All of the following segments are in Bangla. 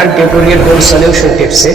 অ্যান্ড টিউটোরিয়াল হোম সলিউশন টিপসে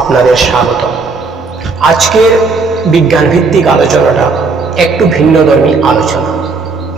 আপনাদের স্বাগত আজকের বিজ্ঞান ভিত্তিক আলোচনাটা একটু ভিন্নধর্মী আলোচনা।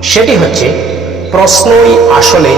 সেটি হচ্ছে প্রশ্নই আসলে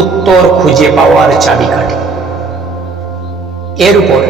উত্তর খুঁজে পাওয়ার চাবিকাঠি। এর উপর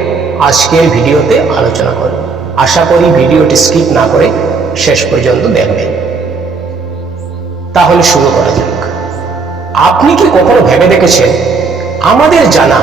আজকের ভিডিওতে আলোচনা করব। আশা করি ভিডিওটি স্কিপ না করে শেষ পর্যন্ত দেখবেন। তাহলে শুরু করা যাক। আপনি কি কখনো ভেবে দেখেছেন আমাদের জানা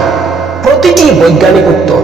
প্রতিটি বৈজ্ঞানিক উত্তর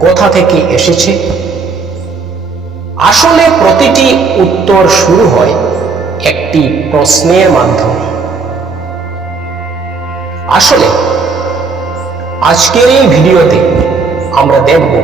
কোথা থেকে এসেছে? আসলে প্রতিটি উত্তর শুরু হয় একটি প্রশ্নের মাধ্যমে। আসলে, আজকের এই ভিডিওতে আমরা দেখব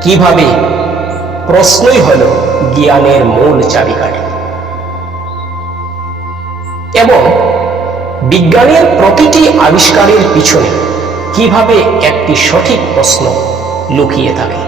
কীভাবে প্রশ্নই হল জ্ঞানের মূল চাবিকাঠি। এবং বিজ্ঞানের প্রতিটি আবিষ্কারের পিছনে কীভাবে একটি সঠিক প্রশ্ন লুকিয়ে থাকে?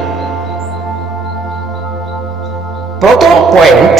প্রথম পয়েন্ট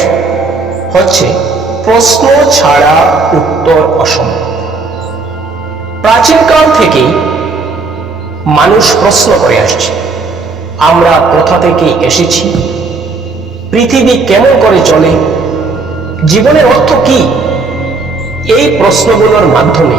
হচ্ছে, প্রশ্ন ছাড়া উত্তর অসম্ভব প্রাচীনকাল থেকেই মানুষ প্রশ্ন করে আসছে, আমরা কোথা থেকে এসেছি? পৃথিবী কেমন করে চলে? জীবনের অর্থ কি? এই প্রশ্নগুলোর মাধ্যমে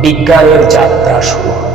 বিজ্ঞানের যাত্রা শুরু হয়।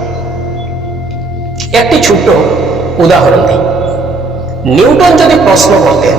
একটি ছোট্ট উদাহরণ দিই। নিউটন যদি প্রশ্ন করতেন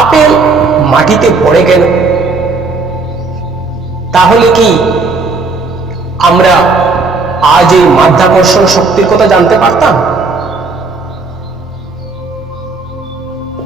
আপেল মাটিতে পড়ে গেল তাহলে কি আমরা আজ এই মাধ্যাকর্ষণ শক্তির কথা জানতে পারতাম?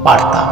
পারতাম।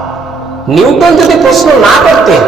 নিউটন যদি প্রশ্ন না করতেন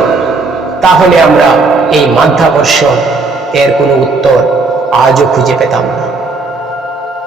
তাহলে আমরা এই মাধ্যাকর্ষণ এর কোনো উত্তর আজও খুঁজে পেতাম না।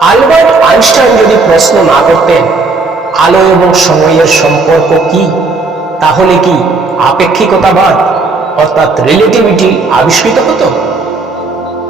আলবার্ট আইনস্টাইন যদি প্রশ্ন না করতেন, আলো এবং সময়ের সম্পর্ক কি, তাহলে কি আপেক্ষিকতাবাদ অর্থাৎ রিলেটিভিটি আবিষ্কৃত হতো?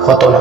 হতো না।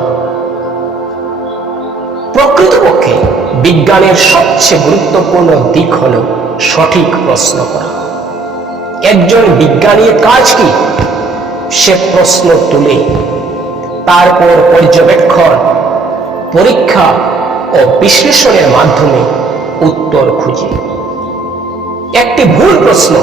প্রকৃতপক্ষে বিজ্ঞানের সবচেয়ে গুরুত্বপূর্ণ দিক হল সঠিক প্রশ্ন করা। একজন বিজ্ঞানীর কাজ কি? সে প্রশ্ন তুলে, তারপর পর্যবেক্ষণ, পরীক্ষা ও বিশ্লেষণের মাধ্যমে উত্তর খুঁজে। একটি ভুল প্রশ্ন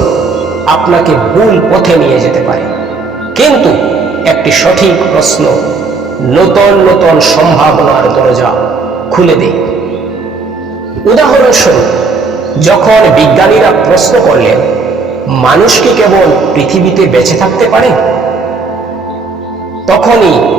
আপনাকে ভুল পথে নিয়ে যেতে পারে। কিন্তু একটি সঠিক প্রশ্ন নতুন নতুন সম্ভাবনার দরজা খুলে দেয়। উদাহরণস্বরূপ, যখন বিজ্ঞানীরা প্রশ্ন করলেন, মানুষ কি কেবল পৃথিবীতে বেঁচে থাকতে পারে? তখনই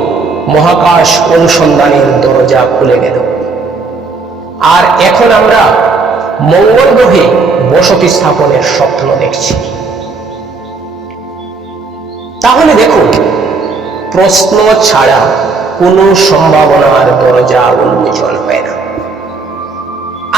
মহাকাশ অনুসন্ধানের দরজা খুলে গেল। আর এখন আমরা মঙ্গল গ্রহে বসতি স্থাপনের স্বপ্ন দেখছি। তাহলে দেখুন, প্রশ্ন ছাড়া কোনো সম্ভাবনার দরজা উন্মোচন হয় না।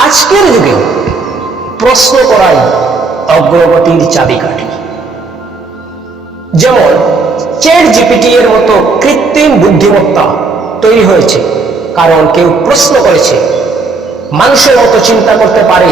আজকের যুগে প্রশ্ন করাই অগ্রগতির চাবিকাঠি। যেমন চেট জিপিটি এর মতো কৃত্রিম বুদ্ধিমত্তা তৈরি হয়েছে, কারণ কেউ প্রশ্ন করেছে মানুষের মতো চিন্তা করতে পারে,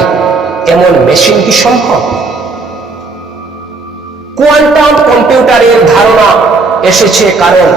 এমন মেশিন কি সম্ভব? কোয়ান্টাম কম্পিউটারের ধারণা এসেছে কারণ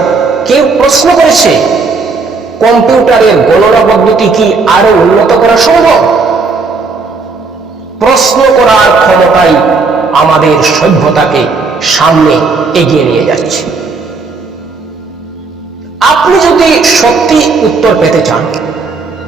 কেউ প্রশ্ন করেছে কম্পিউটারের গণনা পদ্ধতি কি আরও উন্নত করা সম্ভব? প্রশ্ন করার ক্ষমতাই আমাদের সভ্যতাকে সামনে এগিয়ে নিয়ে যাচ্ছে। আপনি যদি সত্যি উত্তর পেতে চান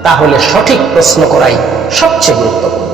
তাহলে সঠিক প্রশ্ন করাই সবচেয়ে গুরুত্বপূর্ণ।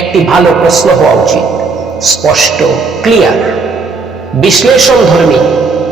একটি ভালো প্রশ্ন হওয়া উচিত, স্পষ্ট, ক্লিয়ার বিশ্লেষণ ধর্মী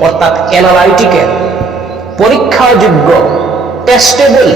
অর্থাৎ অ্যানালাইটিক্যাল, পরীক্ষাযোগ্য, টেস্টেবল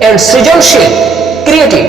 অ্যান্ড সৃজনশীল, ক্রিয়েটিভ।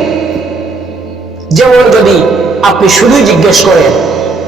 যেমন যদি আপনি শুধুই জিজ্ঞেস করেন,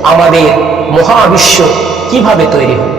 আমাদের মহাবিশ্ব কীভাবে তৈরি হয়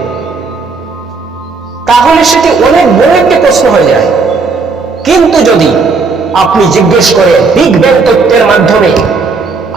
তাহলে সেটি অনেক বড় একটি প্রশ্ন হয়ে যায়। কিন্তু যদি আপনি জিজ্ঞেস করে বিগ ব্যাং তত্ত্বের মাধ্যমে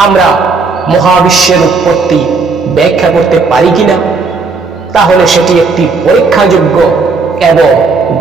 আমরা মহাবিশ্বের উৎপত্তি ব্যাখ্যা করতে পারি কিনা, তাহলে সেটি একটি পরীক্ষাযোগ্য এবং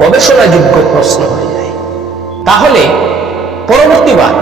গবেষণাযোগ্য প্রশ্ন হয়ে যায়। তাহলে পরবর্তীবার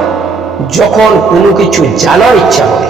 যখন কোনো কিছু জানার ইচ্ছা হবে,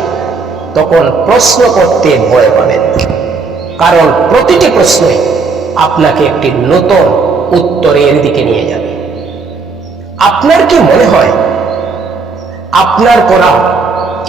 তখন প্রশ্ন করতে ভয় পাবেন কারণ প্রতিটি প্রশ্নই আপনাকে একটি নতুন উত্তরের দিকে নিয়ে যাবে। আপনার কি মনে হয়? আপনার করা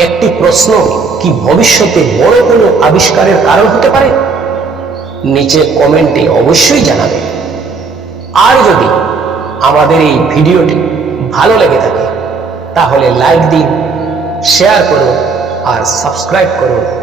একটি প্রশ্ন কি ভবিষ্যতে বড় কোনো আবিষ্কারের কারণ হতে পারে? নিচে কমেন্টে অবশ্যই জানাবেন। আর যদি আমাদের এই ভিডিওটি ভালো লেগে থাকে, তাহলে লাইক দিন, শেয়ার করুন আর সাবস্ক্রাইব করুন।